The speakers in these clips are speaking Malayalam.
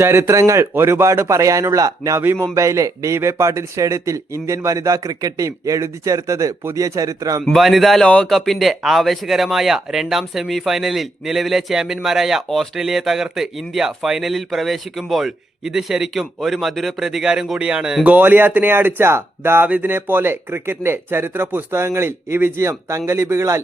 ചരിത്രങ്ങൾ ഒരുപാട് പറയാനുള്ള നവി മുംബൈയിലെ ഡി വൈ പാട്ടീൽ സ്റ്റേഡിയത്തിൽ ഇന്ത്യൻ വനിതാ ക്രിക്കറ്റ് ടീം എഴുതി ചേർത്തത് പുതിയ ചരിത്രം. വനിതാ ലോകകപ്പിന്റെ ആവേശകരമായ രണ്ടാം സെമി ഫൈനലിൽ നിലവിലെ ചാമ്പ്യന്മാരായ ഓസ്ട്രേലിയയെ തകർത്ത് ഇന്ത്യ ഫൈനലിൽ പ്രവേശിക്കുമ്പോൾ ഇത് ശരിക്കും ഒരു മധുര പ്രതികാരം കൂടിയാണ്. ഗോലിയാത്തിനെ അടിച്ച ദാവിദിനെ പോലെ ക്രിക്കറ്റിന്റെ ചരിത്ര പുസ്തകങ്ങളിൽ ഈ വിജയം തങ്കലിപികളാൽ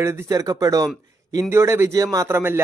എഴുതി ചേർക്കപ്പെടും. ഇന്ത്യയുടെ വിജയം മാത്രമല്ല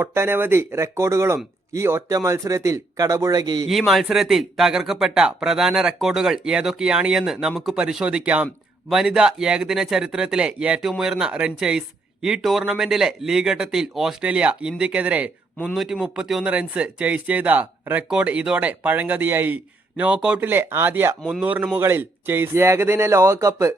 ഒട്ടനവധി റെക്കോർഡുകളും ഈ ഒറ്റ മത്സരത്തിൽ കടപുഴകി. ഈ മത്സരത്തിൽ തകർക്കപ്പെട്ട പ്രധാന റെക്കോർഡുകൾ ഏതൊക്കെയാണ് എന്ന് നമുക്ക് പരിശോധിക്കാം. വനിതാ ഏകദിന ചരിത്രത്തിലെ ഏറ്റവും ഉയർന്ന റൺചേസ് ഈ ടൂർണമെന്റിലെ ലീഗ് ഘട്ടത്തിൽ ഓസ്ട്രേലിയ ഇന്ത്യക്കെതിരെ മുന്നൂറ്റി മുപ്പത്തിയൊന്ന് റൺസ് ചേസ് ചെയ്ത റെക്കോർഡ് ഇതോടെ പഴങ്കതിയായി നോക്കൌട്ടിലെ ആദ്യ മുന്നൂറിന് മുകളിൽ ചേസ് ഏകദിന ലോകകപ്പ്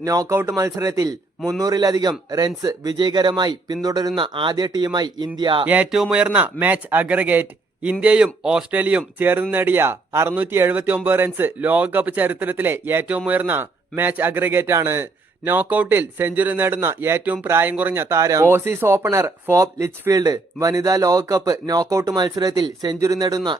നോക്കൌട്ട് മത്സരത്തിൽ മുന്നൂറിലധികം റൺസ് വിജയകരമായി പിന്തുടരുന്ന ആദ്യ ടീമായി ഇന്ത്യ. ഏറ്റവും ഉയർന്ന മാച്ച് അഗ്രഗേറ്റ് ഇന്ത്യയും ഓസ്ട്രേലിയയും ചേർന്ന് നേടിയ അറുന്നൂറ്റി എഴുപത്തി ഒമ്പത് റൺസ് ലോകകപ്പ് ചരിത്രത്തിലെ ഏറ്റവും ഉയർന്ന മാച്ച് അഗ്രഗേറ്റ് ആണ്. നോക്കൌട്ടിൽ സെഞ്ചുറി നേടുന്ന ഏറ്റവും പ്രായം കുറഞ്ഞ താരം ഓസീസ് ഓപ്പണർ ഫോബ് ലിച്ച്ഫീൽഡ് വനിതാ ലോകകപ്പ് നോക്കൌട്ട് മത്സരത്തിൽ സെഞ്ചുറി നേടുന്ന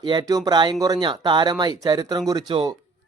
ഏറ്റവും പ്രായം കുറഞ്ഞ താരമായി ചരിത്രം കുറിച്ചു.